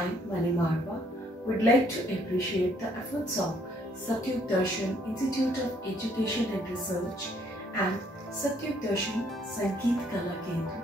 I'm Mani Marwaha. Would like to appreciate the efforts of Satyug Darshan Institute of Education and Research and Satyug Darshan Sangeet Kala Kendra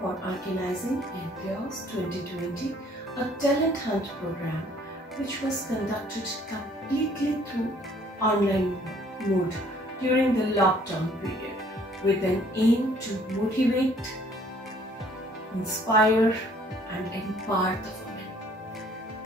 for organizing Employers 2020, a talent hunt program which was conducted completely through online mode during the lockdown period with an aim to motivate, inspire and empower the.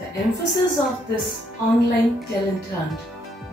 The emphasis of this online talent hunt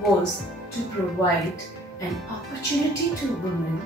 was to provide an opportunity to women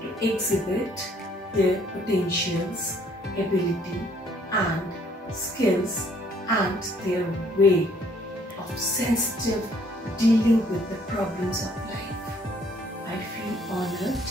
to exhibit their potentials, ability and skills and their way of sensitive dealing with the problems of life. I feel honored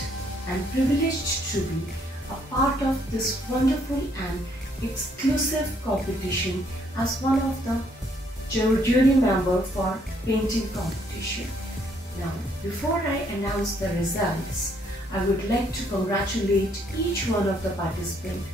and privileged to be a part of this wonderful and exclusive competition as one of the jury member for painting competition. Now, before I announce the results, I would like to congratulate each one of the participants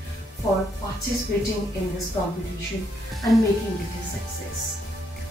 for participating in this competition and making it a success.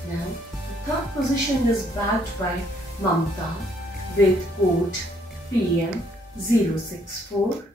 Now, the third position is bagged by Mamta with code PM064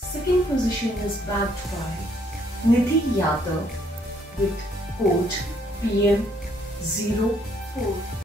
Second position is bagged by Nidhi Yadav with code PM04.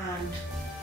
and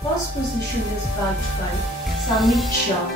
first position is bagged by Samit Shah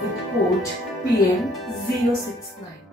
with code PM069.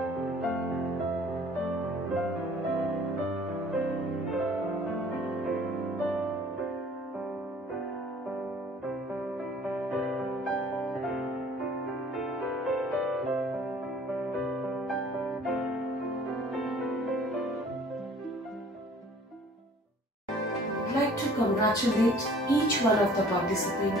I'd like to congratulate each one of the participants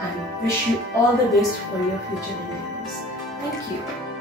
and wish you all the best for your future endeavors. Thank you.